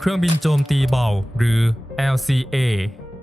เครื่องบินโจมตีเบา หรือ LCA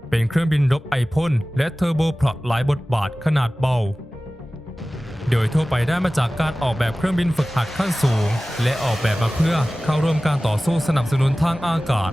เป็นเครื่องบินรบไอพ่นและเทอร์โบพลอตหลายบทบาทขนาดเบา โดยทั่วไปได้มาจากการออกแบบเครื่องบินฝึกหัดขั้นสูง และออกแบบมาเพื่อเข้าร่วมการต่อสู้สนับสนุนทางอากาศ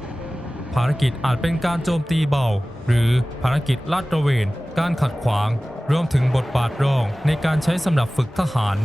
ภารกิจอาจเป็นการโจมตีเบา หรือภารกิจลาดตระเวน การขัดขวาง รวมถึงบทบาทรองในการใช้สำหรับฝึกทหาร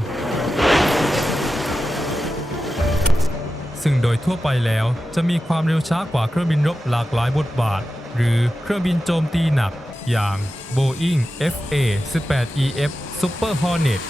ซึ่งโดยทั่วไปแล้วจะมีความเร็วช้ากว่าเครื่องบินรบหลากหลายบทบาท หรือเครื่องบินโจมตีหนัก อย่าง Boeing FA-18EF Super Hornet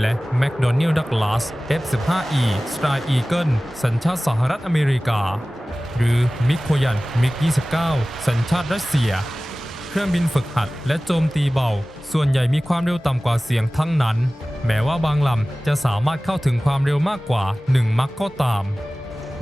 และ McDonnell Douglas F-15E s t r i e Eagle สัญชาติสหรัฐอเมริกา หรือมิโคยันมิก 29 สัญชาติรัสเซีย เครื่องบินฝึกหัดและโจมตีเบา ส่วนใหญ่มีความเร็วต่ำกว่าเสียงทั้งนั้น แม้ว่าบางลำจะสามารถเข้าถึงความเร็วมากกว่า 1 มักก็ตาม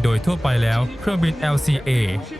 โดยทั่วไปแล้วเครื่องบิน LCA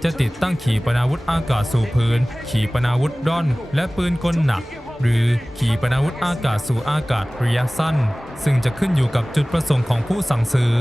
จะติดตั้งขีปนาวุธอากาศสู่พื้น ขีปนาวุธร่อน และปืนกลหนัก หรือขีปนาวุธอากาศสู่อากาศระยะสั้น ซึ่งจะขึ้นอยู่กับจุดประสงค์ของผู้สั่งซื้อ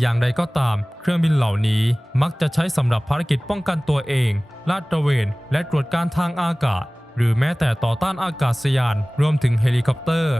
อย่างไรก็ตาม เครื่องบินเหล่านี้มักจะใช้สำหรับภารกิจป้องกันตัวเอง ลาดตระเวน และตรวจการทางอากาศ หรือแม้แต่ต่อต้านอากาศยาน รวมถึงเฮลิคอปเตอร์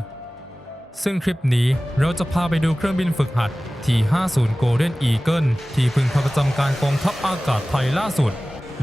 ซึ่งคลิปนี้เราจะพาไปดูเครื่องบินฝึกหัดที่ 50 Golden Eagle ที่เพึ่งเข้าประจำการกองทัพอากาศไทยล่าสุด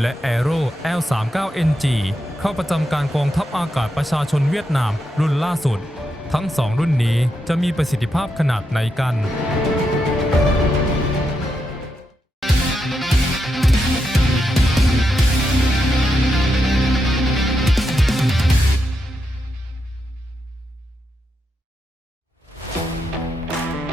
และ Aero L39NG เข้าประจำการกองทัพอากาศประชาชนเวียดนามรุ่นล่าสุด ทั้งสองรุ่นนี้จะมีประสิทธิภาพขนาดไหนกัน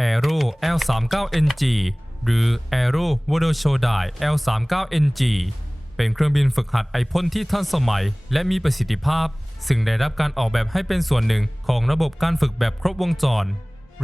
Aero L39NG หรือ Aero w o d o s h o d i L39NG เป็นเครื่องบินฝึกหัดไอพ่นที่ทันสมัย และมีประสิทธิภาพ ซึ่งได้รับการออกแบบให้เป็นส่วนหนึ่งของระบบการฝึกแบบครบวงจร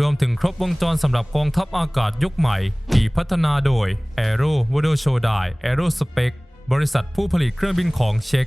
รวมถึงครบวงจรสำหรับกองทัพอากาศยุคใหม่ ที่พัฒนาโดย Aero w o d o s h o d i Aerospec บริษัทผู้ผลิตเครื่องบินของเช็ก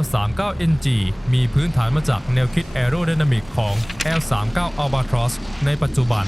L39NG มีพื้นฐานมาจากแนวคิด Aerodynamic ของ L39 Albatros ในปัจจุบัน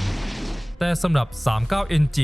แต่สำหรับ 39NG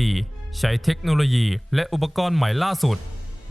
ใช้เทคโนโลยีและอุปกรณ์ใหม่ล่าสุด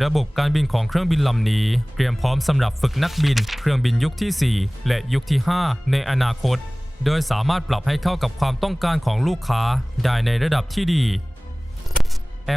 ระบบการบินของเครื่องบินลำนี้ เตรียมพร้อมสำหรับฝึกนักบิน เครื่องบินยุคที่ 4 และยุคที่ 5 ในอนาคต โดยสามารถปรับให้เข้ากับความต้องการของลูกค้าได้ในระดับที่ดี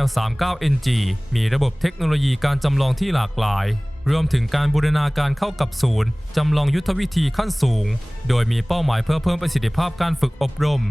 L39NG มีระบบเทคโนโลยีการจำลองที่หลากหลาย รวมถึงการบูรณาการเข้ากับศูนย์จำลองยุทธวิธีขั้นสูง โดยมีเป้าหมายเพื่อเพิ่มประสิทธิภาพการฝึกอบรม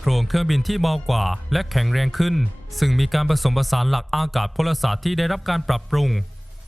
โครงเครื่องบินที่เบากว่า และแข็งแรงขึ้น ซึ่งมีการผสมผสานหลักอากาศพลศาสตร์ที่ได้รับการปรับปรุง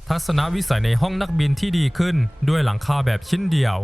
ทัศนวิสัยในห้องนักบินที่ดีขึ้น ด้วยหลังคาแบบชิ้นเดียว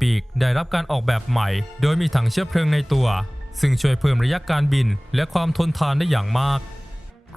ปีกได้รับการออกแบบใหม่ โดยมีถังเชื้อเพลิงในตัว ซึ่งช่วยเพิ่มระยะการบิน และความทนทานได้อย่างมาก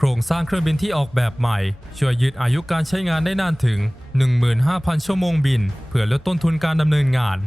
โครงสร้างเครื่องบินที่ออกแบบใหม่ ช่วยยืดอายุการใช้งานได้นานถึง 15,000 ชั่วโมงบิน เพื่อลดต้นทุนการดำเนินงาน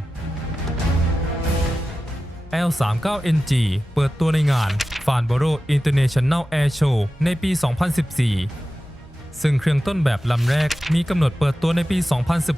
L39NG เปิดตัวในงาน f a n b o r o International Air Show ในปี 2014 ซึ่งเครื่องต้นแบบลำแรกมีกำหนดเปิดตัวในปี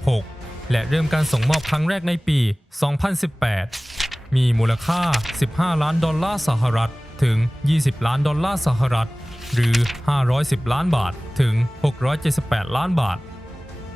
2016 และเริ่มการส่งมอบครั้งแรกในปี 2018 มีมูลค่า 15 ล้านดอลลาร์สหรัฐ ถึง 20 ล้านดอลลาร์สหรัฐ หรือ 510 ล้านบาท ถึง 678 ล้านบาท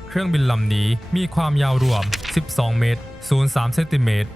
เครื่องบินลำนี้มีความยาวรวม 12 เมตร 03 เซนติเมตร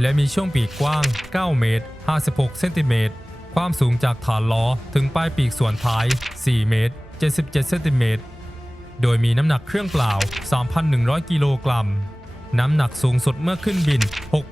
และมีช่วงปีกกว้าง 9 เมตร 56 เซนติเมตร ความสูงจากฐานล้อถึงปลายปีกส่วนท้าย 4 เมตร 77 เซนติเมตร โดยมีน้ำหนักเครื่องเปล่า 3,100 กิโลกรัม น้ำหนักสูงสุดเมื่อขึ้นบิน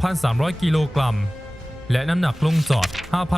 6,300 กิโลกรัม และน้ำหนักลงจอด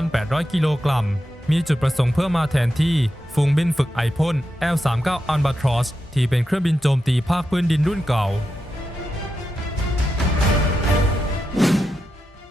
5,800 กิโลกรัม มีจุดประสงค์เพื่อมาแทนที่ฝูงบินฝึกไอพ่น L39 Albatros ที่เป็นเครื่องบินโจมตีภาคพื้นดินรุ่นเก่า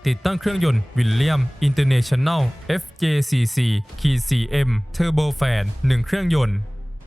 ติดตั้งเครื่องยนต์วิลเลียม International FJ44 4M Turbofan 1 เครื่องยนต์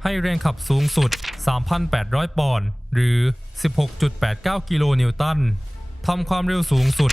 ให้แรงขับสูงสุด 3,800 ปอนด์หรือ 16.89 กิโลนิวตันทำความเร็วสูงสุด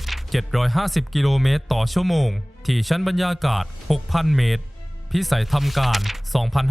750 กิโลเมตรต่อชั่วโมง ที่ชั้นบรรยากาศ 6,000 เมตร พิสัยทำการ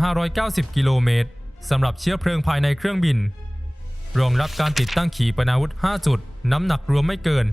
2,590 กิโลเมตรสำหรับเชื้อเพลิงภายในเครื่องบิน รองรับการติดตั้งขีปนาวุธ 5 จุด น้ำหนักรวมไม่เกิน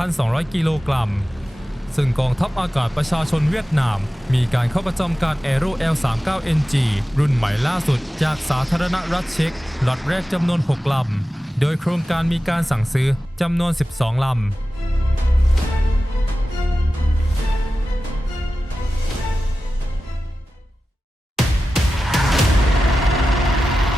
1,200 กิโลกรัม ซึ่งกองทัพอากาศประชาชนเวียดนาม มีการเข้าประจำการ Aero L39NG รุ่นใหม่ล่าสุดจากสาธารณรัฐเช็กล็อตแรกจำนวน 6 ลำ โดยโครงการมีการสั่งซื้อจำนวน 12 ลำ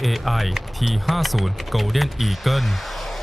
KAI T50 Golden Eagle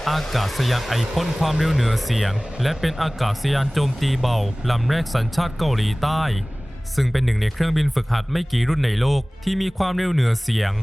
อากาศยานไอพ่นความเร็วเหนือเสียง และเป็นอากาศยานโจมตีเบาลำแรกสัญชาติเกาหลีใต้ ซึ่งเป็นหนึ่งในเครื่องบินฝึกหัดไม่กี่รุ่นในโลกที่มีความเร็วเหนือเสียง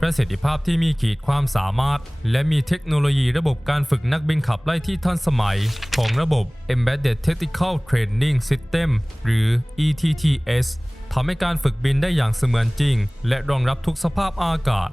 ประสิทธิภาพที่มีขีดความสามารถ และมีเทคโนโลยีระบบการฝึกนักบินขับไล่ที่ทันสมัย ของระบบ Embedded Tactical Training System หรือ ETTS ทำให้การฝึกบินได้อย่างเสมือนจริง และรองรับทุกสภาพอากาศ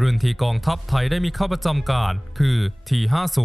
รุ่นที่กองทัพไทยได้มีเข้าประจำการ คือ T50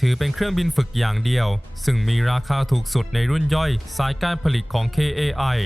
ถือเป็นเครื่องบินฝึกอย่างเดียว ซึ่งมีราคาถูกสุดในรุ่นย่อยสายการผลิตของ KAI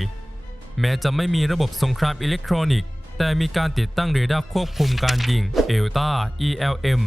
แม้จะไม่มีระบบสงครามอิเล็กทรอนิกส์ แต่มีการติดตั้งเรดาร์ควบคุมการยิง ELTA ELM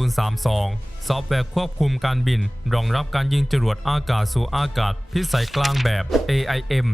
2032 ซอฟต์แวร์ควบคุมการบิน รองรับการยิงจรวดอากาศสู่อากาศ พิสัยกลางแบบ AIM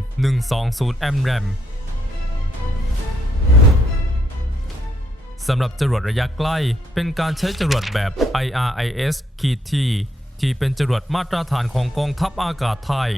120 MRAM สำหรับจรวดระยะใกล้ เป็นการใช้จรวดแบบ IRIS T ที่เป็นจรวดมาตรฐานของกองทัพอากาศไทย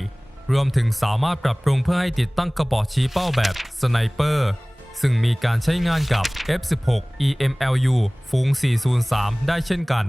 รวมถึงสามารถปรับปรุงเพื่อให้ติดตั้งกระบอกชี้เป้าแบบสไนเปอร์ ซึ่งมีการใช้งานกับ F16 EMLU ฟูง 403 ได้เช่นกัน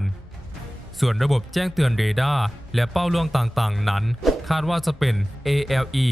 ส่วนระบบแจ้งเตือนเรดาร์และเป้าล่วงต่างๆ นั้น คาดว่าจะเป็น ALE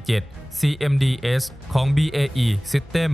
47 CMDS ของ BAE System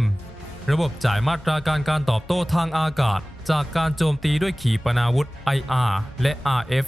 ระบบจ่ายมาตราการการตอบโต้ทางอากาศ จากการโจมตีด้วยขีปนาวุธ IR และ RF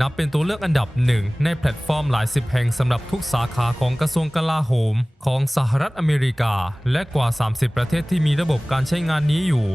นับเป็นตัวเลือกอันดับหนึ่งในแพลตฟอร์มหลายสิบแห่งสำหรับทุกสาขาของกระทรวงกลาโหม ของสหรัฐอเมริกา และกว่า 30 ประเทศที่มีระบบการใช้งานนี้อยู่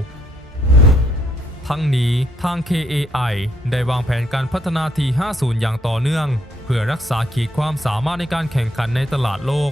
ทั้งนี้ทาง KAI ได้วางแผนการพัฒนา T50 อย่างต่อเนื่อง เพื่อรักษาขีดความสามารถในการแข่งขันในตลาดโลก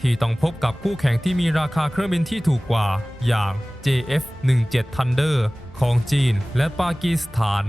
ที่ต้องพบกับคู่แข่งที่มีราคาเครื่องบินที่ถูกกว่า อย่าง JF-17 Thunder ของจีนและปากีสถาน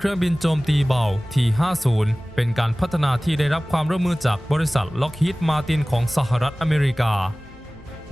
เครื่องบินโจมตีเบา T50 เป็นการพัฒนาที่ได้รับความร่วมมือจากบริษัท Lockheed Martin ของสหรัฐอเมริกา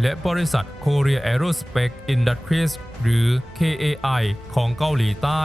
และบริษัท Korea Aerospace Industries หรือ KAI ของเกาหลีใต้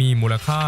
มีมูลค่า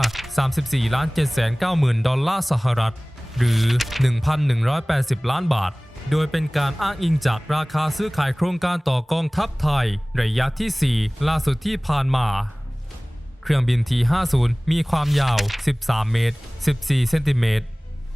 34ล้าน790,000 ดอลลาร์สหรัฐ หรือ 1,180 ล้านบาท โดยเป็นการอ้างอิงจากราคาซื้อขายโครงการต่อกองทัพไทย ระยะที่ 4 ล่าสุดที่ผ่านมา เครื่องบิน T50 มีความยาว 13 เมตร 14 เซนติเมตร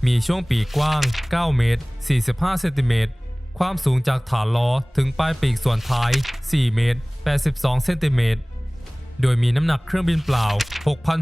มีช่วงปีกกว้าง 9 เมตร 45 เซนติเมตร ความสูงจากฐานล้อถึงปลายปีกส่วนท้าย 4 เมตร 82 เซนติเมตร โดยมีน้ำหนักเครื่องบินเปล่า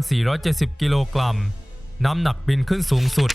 6,470 กิโลกรัม น้ำหนักบินขึ้นสูงสุด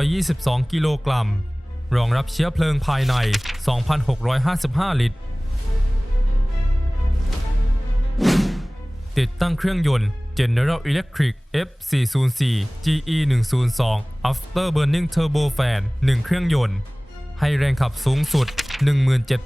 1,722 กิโลกรัม รองรับเชื้อเพลิงภายใน 2,655 ลิตร ติดตั้งเครื่องยนต์ General Electric F404 GE102 Afterburning Turbofan 1 เครื่องยนต์ ให้แรงขับสูงสุด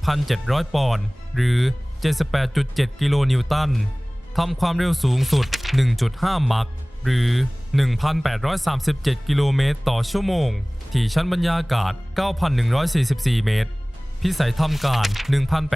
17,700 ปอนด์ หรือ 78.7 กิโลนิวตัน ทำความเร็วสูงสุด 1.5 มัค หรือ 1,837 กิโลเมตรต่อชั่วโมง ที่ชั้นบรรยากาศ 9,144 เมตร พิสัยทำการ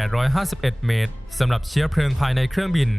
1,851 เมตร สำหรับเชื้อเพลิงภายในเครื่องบิน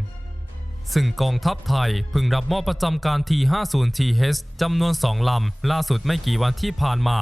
ซึ่งกองทัพไทยเพิ่งรับมอบประจำการ T50TH จำนวน 2 ลำ ล่าสุดไม่กี่วันที่ผ่านมา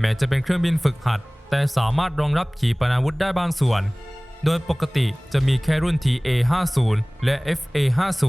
แม้จะเป็นเครื่องบินฝึกหัด แต่สามารถรองรับขีปนาวุธได้บางส่วน โดยปกติจะมีแค่รุ่น TA50 และ FA50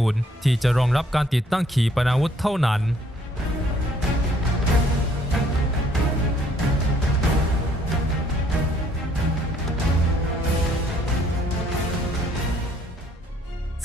ที่จะรองรับการติดตั้งขีปนาวุธเท่านั้น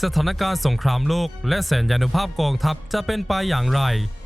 สถานการณ์สงครามโลก และแสนยานุภาพกองทัพจะเป็นไปอย่างไร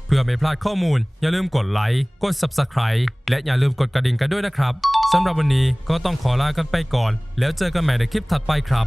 เพื่อไม่พลาดข้อมูล อย่าลืมกดไลค์กด Subscribe และอย่าลืมกดกระดิ่งกันด้วยนะครับสำหรับวันนี้ก็ต้องขอลากันไปก่อน แล้วเจอกันใหม่ในคลิปถัดไปครับ